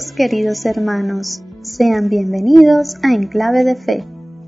Queridos hermanos, sean bienvenidos a Enclave de Fe,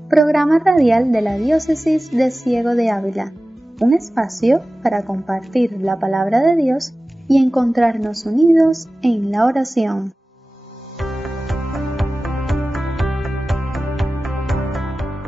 programa radial de la Diócesis de Ciego de Ávila, un espacio para compartir la palabra de Dios y encontrarnos unidos en la oración.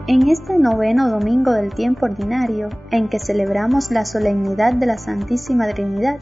En este noveno domingo del tiempo ordinario, en que celebramos la solemnidad de la Santísima Trinidad,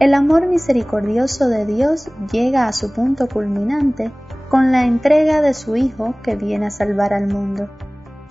el amor misericordioso de Dios llega a su punto culminante con la entrega de su Hijo que viene a salvar al mundo.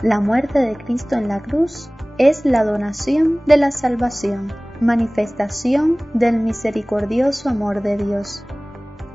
La muerte de Cristo en la cruz es la donación de la salvación, manifestación del misericordioso amor de Dios.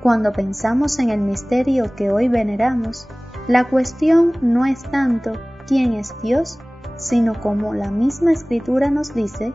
Cuando pensamos en el misterio que hoy veneramos, la cuestión no es tanto quién es Dios, sino como la misma escritura nos dice,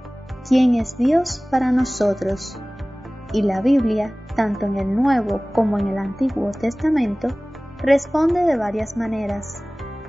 quién es Dios para nosotros y la Biblia, tanto en el Nuevo como en el Antiguo Testamento, responde de varias maneras.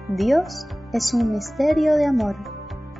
Dios es un misterio de amor.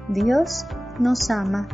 Dios nos ama.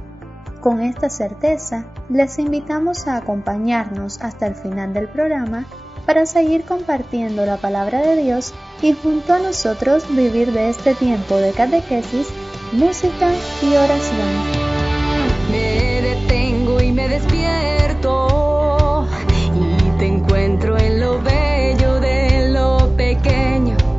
Con esta certeza, les invitamos a acompañarnos hasta el final del programa para seguir compartiendo la palabra de Dios y junto a nosotros vivir de este tiempo de catequesis, música y oración.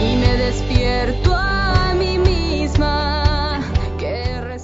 Y me despierto a mí misma.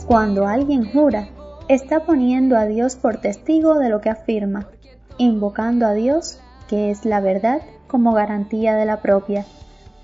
Cuando alguien jura, está poniendo a Dios por testigo de lo que afirma, invocando a Dios, que es la verdad, como garantía de la propia.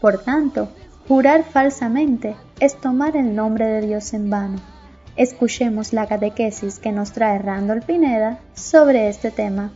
Por tanto, Jurar falsamente es tomar el nombre de Dios en vano. Escuchemos la catequesis que nos trae Randall Pineda sobre este tema.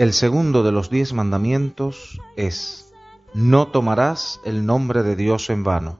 El segundo de los diez mandamientos es, no tomarás el nombre de Dios en vano,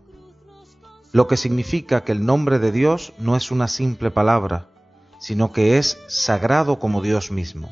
lo que significa que el nombre de Dios no es una simple palabra, sino que es sagrado como Dios mismo.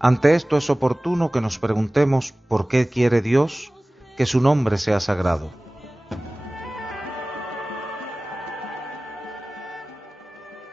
Ante esto es oportuno que nos preguntemos por qué quiere Dios que su nombre sea sagrado.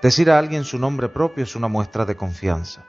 Decir a alguien su nombre propio es una muestra de confianza.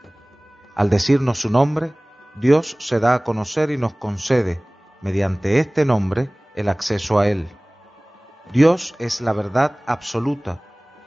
Al decirnos su nombre, Dios se da a conocer y nos concede, mediante este nombre, el acceso a Él. Dios es la verdad absoluta,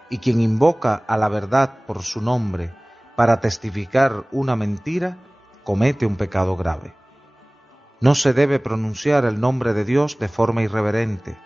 y quien invoca a la verdad por su nombre para testificar una mentira, comete un pecado grave. No se debe pronunciar el nombre de Dios de forma irreverente,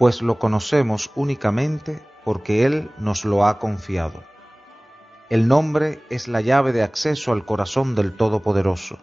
pues lo conocemos únicamente porque Él nos lo ha confiado. El nombre es la llave de acceso al corazón del Todopoderoso.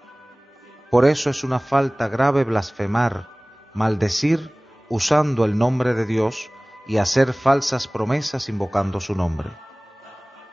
Por eso es una falta grave blasfemar, maldecir usando el nombre de Dios y hacer falsas promesas invocando su nombre.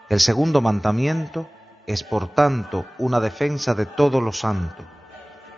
El segundo mandamiento es por tanto una defensa de todo lo santo.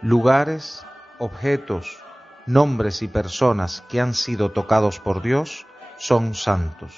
Lugares, objetos, nombres y personas que han sido tocados por Dios son santos.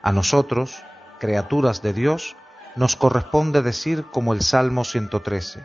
A nosotros, criaturas de Dios, nos corresponde decir como el Salmo 113,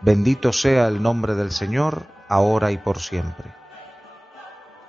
bendito sea el nombre del Señor, ahora y por siempre.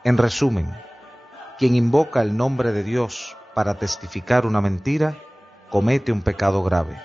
En resumen, quien invoca el nombre de Dios para testificar una mentira, comete un pecado grave.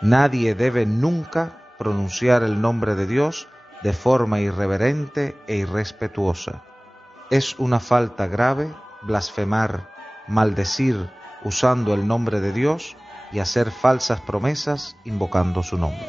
Nadie debe nunca pronunciar el nombre de Dios de forma irreverente e irrespetuosa. Es una falta grave blasfemar, maldecir, usando el nombre de Dios y hacer falsas promesas invocando su nombre.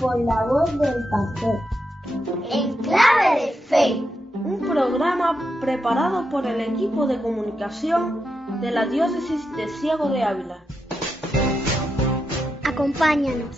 Por la voz del pastor. En clave de fe. Un programa preparado por el equipo de comunicación de la diócesis de Ciego de Ávila. Acompáñanos.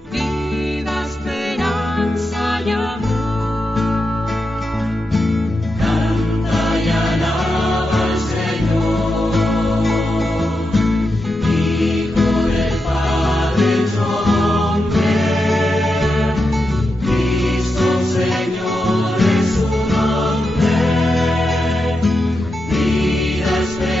His.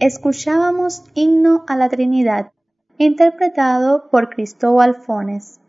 Escuchábamos Himno a la Trinidad, interpretado por Cristóbal Fones,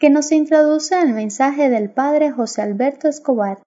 que nos introduce al mensaje del Padre José Alberto Escobar.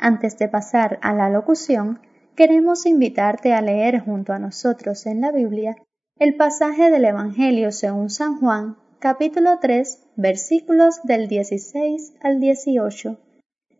Antes de pasar a la locución, queremos invitarte a leer junto a nosotros en la Biblia el pasaje del Evangelio según San Juan, capítulo 3, versículos del 16 al 18,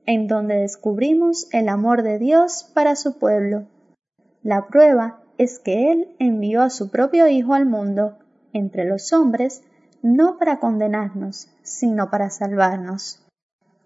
en donde descubrimos el amor de Dios para su pueblo. La prueba es que Él envió a su propio Hijo al mundo, entre los hombres, no para condenarnos, sino para salvarnos.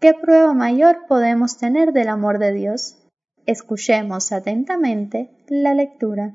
¿Qué prueba mayor podemos tener del amor de Dios? Escuchemos atentamente la lectura.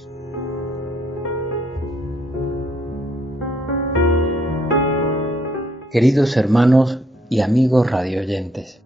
Queridos hermanos y amigos radioyentes,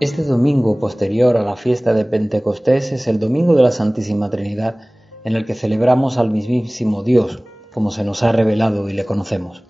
Este domingo posterior a la fiesta de Pentecostés es el domingo de la Santísima Trinidad en el que celebramos al mismísimo Dios, como se nos ha revelado y le conocemos.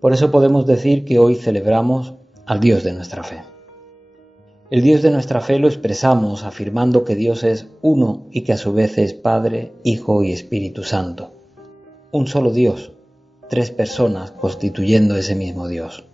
Por eso podemos decir que hoy celebramos al Dios de nuestra fe. El Dios de nuestra fe lo expresamos afirmando que Dios es uno y que a su vez es Padre, Hijo y Espíritu Santo. Un solo Dios, tres personas constituyendo ese mismo Dios.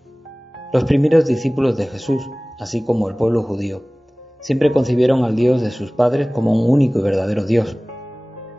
Los primeros discípulos de Jesús así como el pueblo judío, siempre concibieron al Dios de sus padres como un único y verdadero Dios.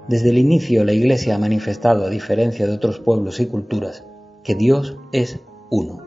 Desde el inicio la Iglesia ha manifestado, a diferencia de otros pueblos y culturas, que Dios es uno.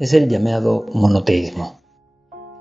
Es el llamado monoteísmo.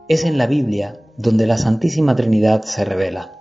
Es en la Biblia donde la Santísima Trinidad se revela.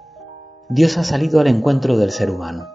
Dios ha salido al encuentro del ser humano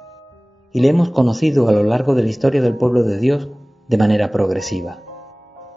y le hemos conocido a lo largo de la historia del pueblo de Dios de manera progresiva.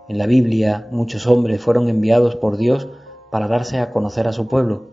En la Biblia muchos hombres fueron enviados por Dios para darse a conocer a su pueblo.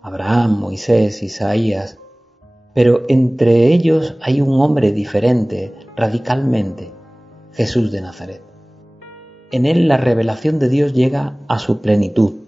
Abraham, Moisés, Isaías. Pero entre ellos hay un hombre diferente, radicalmente, Jesús de Nazaret. En él la revelación de Dios llega a su plenitud,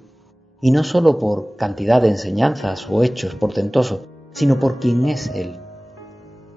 y no sólo por cantidad de enseñanzas o hechos portentosos, sino por quien es Él.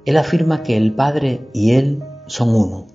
Él afirma que el Padre y Él son uno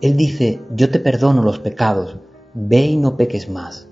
él dice, yo te perdono los pecados, ve y no peques más.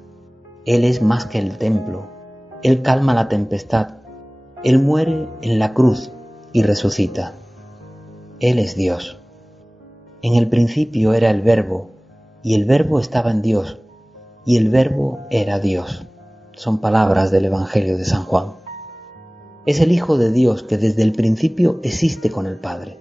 Él es más que el templo, Él calma la tempestad, Él muere en la cruz y resucita. Él es Dios. En el principio era el verbo, y el verbo estaba en Dios, y el verbo era Dios. Son palabras del Evangelio de San Juan. Es el Hijo de Dios que desde el principio existe con el Padre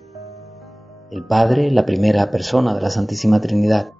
el Padre, la primera persona de la Santísima Trinidad,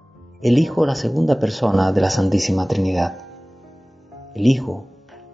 el Hijo, la segunda persona de la Santísima Trinidad. El Hijo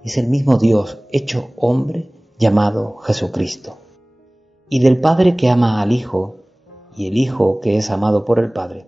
es el mismo Dios hecho hombre llamado Jesucristo. Y del Padre que ama al Hijo y el Hijo que es amado por el Padre,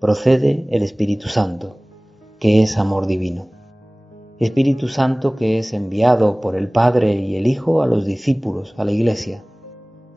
procede el Espíritu Santo, que es amor divino. Espíritu Santo que es enviado por el Padre y el Hijo a los discípulos, a la Iglesia.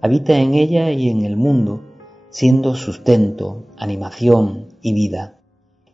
Habita en ella y en el mundo siendo sustento, animación y vida,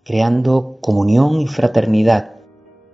creando comunión y fraternidad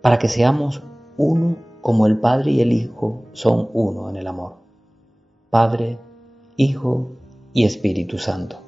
para que seamos uno como el Padre y el Hijo son uno en el amor. Padre, Hijo y Espíritu Santo.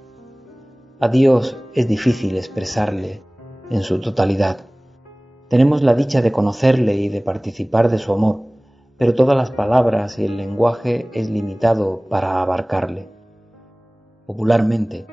A Dios es difícil expresarle en su totalidad. Tenemos la dicha de conocerle y de participar de su amor, pero todas las palabras y el lenguaje es limitado para abarcarle. Popularmente,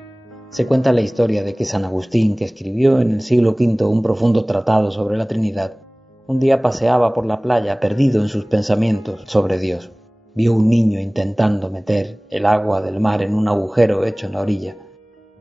se cuenta la historia de que San Agustín, que escribió en el siglo V un profundo tratado sobre la Trinidad, un día paseaba por la playa perdido en sus pensamientos sobre Dios. Vio un niño intentando meter el agua del mar en un agujero hecho en la orilla.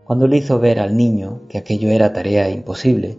Cuando le hizo ver al niño que aquello era tarea imposible,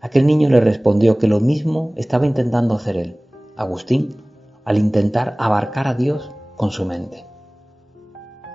aquel niño le respondió que lo mismo estaba intentando hacer él, Agustín, al intentar abarcar a Dios con su mente.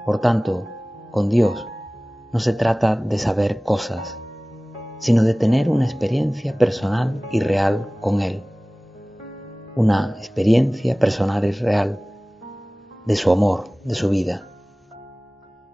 Por tanto, con Dios no se trata de saber cosas, sino de tener una experiencia personal y real con Él. Una experiencia personal y real de su amor, de su vida.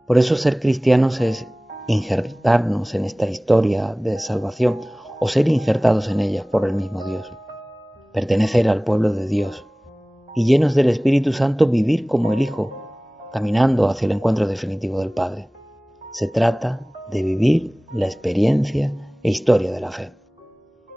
Por eso ser cristianos es injertarnos en esta historia de salvación o ser injertados en ella por el mismo Dios. Pertenecer al pueblo de Dios y llenos del Espíritu Santo vivir como el Hijo caminando hacia el encuentro definitivo del Padre. Se trata de vivir la experiencia e historia de la fe.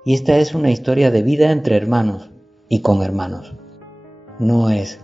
Y esta es una historia de vida entre hermanos y con hermanos. No es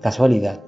casualidad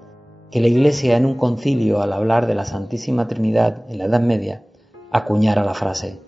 que la Iglesia en un concilio al hablar de la Santísima Trinidad en la Edad Media acuñara la frase,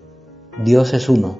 Dios es uno,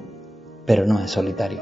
pero no es solitario.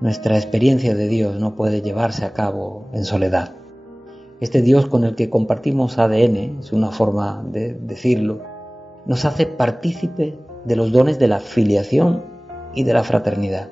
Nuestra experiencia de Dios no puede llevarse a cabo en soledad. Este Dios con el que compartimos ADN, es una forma de decirlo, nos hace partícipe de los dones de la filiación y de la fraternidad.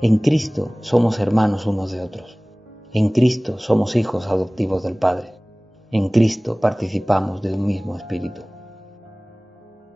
En Cristo somos hermanos unos de otros. En Cristo somos hijos adoptivos del Padre. En Cristo participamos del mismo Espíritu.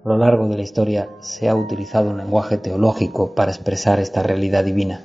A lo largo de la historia se ha utilizado un lenguaje teológico para expresar esta realidad divina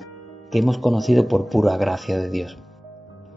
que hemos conocido por pura gracia de Dios.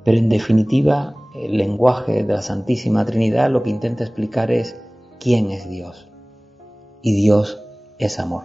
Pero en definitiva, el lenguaje de la Santísima Trinidad lo que intenta explicar es quién es Dios. Y Dios es amor.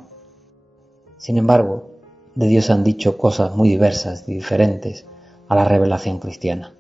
Sin embargo, de Dios han dicho cosas muy diversas y diferentes a la revelación cristiana.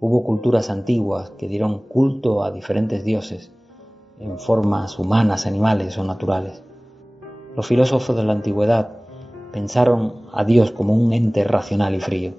Hubo culturas antiguas que dieron culto a diferentes dioses en formas humanas, animales o naturales. Los filósofos de la antigüedad pensaron a Dios como un ente racional y frío.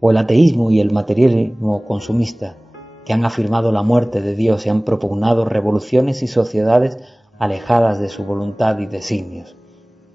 O el ateísmo y el materialismo consumista, que han afirmado la muerte de Dios y han propugnado revoluciones y sociedades alejadas de su voluntad y designios,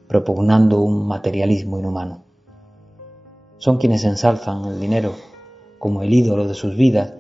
propugnando un materialismo inhumano. Son quienes ensalzan el dinero como el ídolo de sus vidas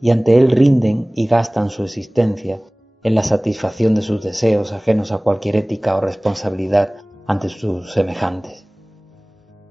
y ante él rinden y gastan su existencia en la satisfacción de sus deseos ajenos a cualquier ética o responsabilidad ante sus semejantes.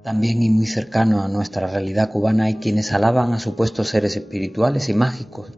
También y muy cercano a nuestra realidad cubana hay quienes alaban a supuestos seres espirituales y mágicos,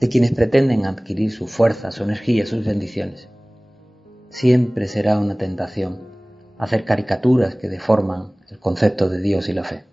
de quienes pretenden adquirir su fuerza, su energía, sus bendiciones. Siempre será una tentación hacer caricaturas que deforman el concepto de Dios y la fe.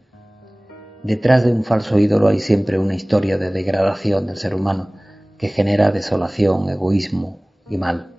Detrás de un falso ídolo hay siempre una historia de degradación del ser humano, que genera desolación, egoísmo y mal.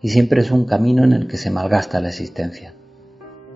Y siempre es un camino en el que se malgasta la existencia.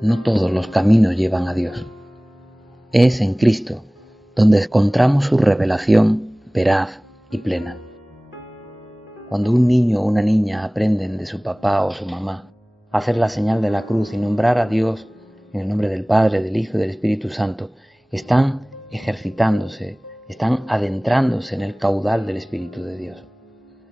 No todos los caminos llevan a Dios. Es en Cristo donde encontramos su revelación veraz y plena. Cuando un niño o una niña aprenden de su papá o su mamá a hacer la señal de la cruz y nombrar a Dios en el nombre del Padre, del Hijo y del Espíritu Santo, están ejercitándose están adentrándose en el caudal del Espíritu de Dios.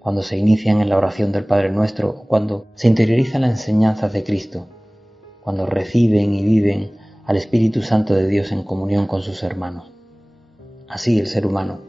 Cuando se inician en la oración del Padre Nuestro, cuando se interiorizan las enseñanzas de Cristo, cuando reciben y viven al Espíritu Santo de Dios en comunión con sus hermanos. Así el ser humano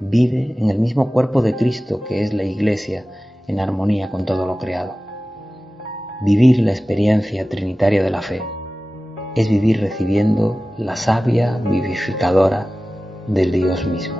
vive en el mismo cuerpo de Cristo que es la Iglesia en armonía con todo lo creado. Vivir la experiencia trinitaria de la fe es vivir recibiendo la savia vivificadora del Dios mismo.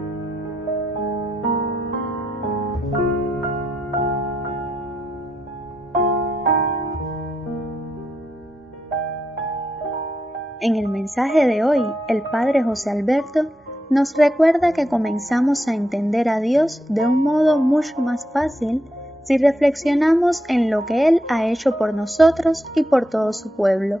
En el mensaje de hoy, el Padre José Alberto nos recuerda que comenzamos a entender a Dios de un modo mucho más fácil si reflexionamos en lo que Él ha hecho por nosotros y por todo su pueblo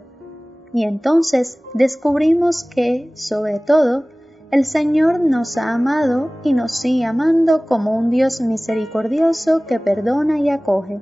y entonces descubrimos que, sobre todo, el Señor nos ha amado y nos sigue amando como un Dios misericordioso que perdona y acoge.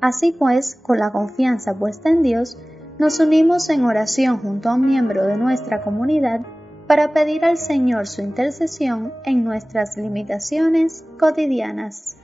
Así pues, con la confianza puesta en Dios, nos unimos en oración junto a un miembro de nuestra comunidad para pedir al Señor su intercesión en nuestras limitaciones cotidianas.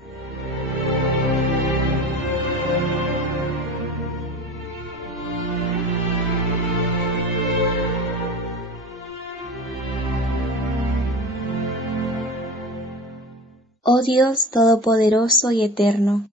Oh Dios Todopoderoso y Eterno,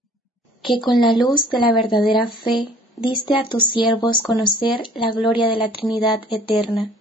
que con la luz de la verdadera fe diste a tus siervos conocer la gloria de la Trinidad eterna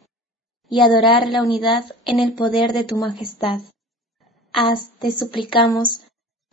y adorar la unidad en el poder de tu majestad. Haz, te suplicamos,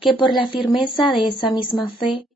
que por la firmeza de esa misma fe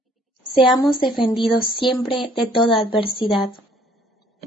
seamos defendidos siempre de toda adversidad.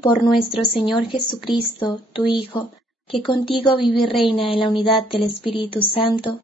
Por nuestro Señor Jesucristo, tu Hijo, que contigo vive y reina en la unidad del Espíritu Santo,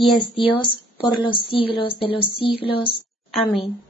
y es Dios por los siglos de los siglos. Amén.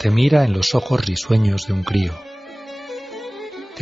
Te mira en los ojos risueños de un crío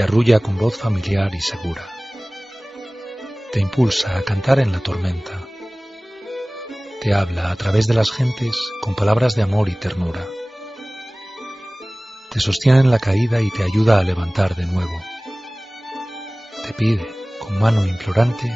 arrulla con voz familiar y segura. Te impulsa a cantar en la tormenta. Te habla a través de las gentes con palabras de amor y ternura. Te sostiene en la caída y te ayuda a levantar de nuevo. Te pide, con mano implorante,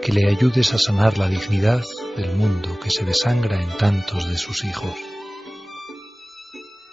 que le ayudes a sanar la dignidad del mundo que se desangra en tantos de sus hijos.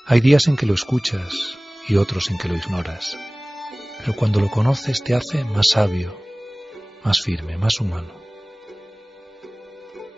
Hay días en que lo escuchas y otros en que lo ignoras. Pero cuando lo conoces te hace más sabio, más firme, más humano.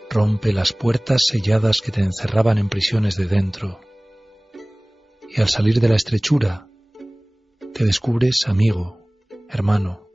Rompe las puertas selladas que te encerraban en prisiones de dentro. Y al salir de la estrechura, te descubres amigo, hermano.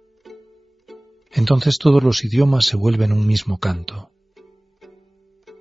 Entonces todos los idiomas se vuelven un mismo canto.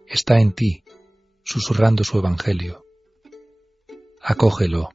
está en ti, susurrando su Evangelio. Acógelo,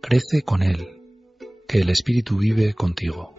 crece con él, que el Espíritu vive contigo.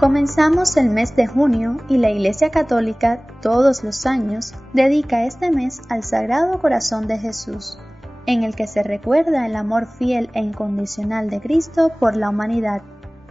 Comenzamos el mes de junio y la Iglesia Católica todos los años dedica este mes al Sagrado Corazón de Jesús, en el que se recuerda el amor fiel e incondicional de Cristo por la humanidad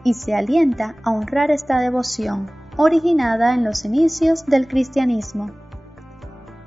y se alienta a honrar esta devoción, originada en los inicios del cristianismo.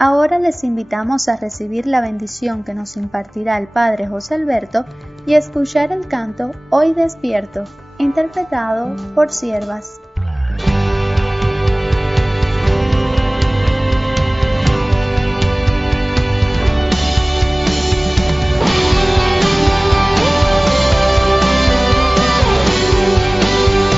Ahora les invitamos a recibir la bendición que nos impartirá el Padre José Alberto y escuchar el canto Hoy despierto, interpretado por siervas.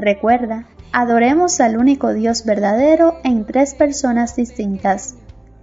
Recuerda, adoremos al único Dios verdadero en tres personas distintas,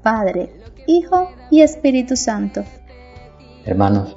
Padre, Hijo y Espíritu Santo. Hermanos,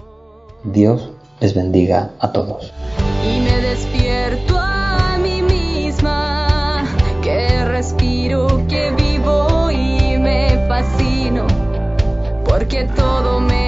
Dios les bendiga a todos. Y me despierto a mí misma, que respiro, que vivo y me fascino, porque todo me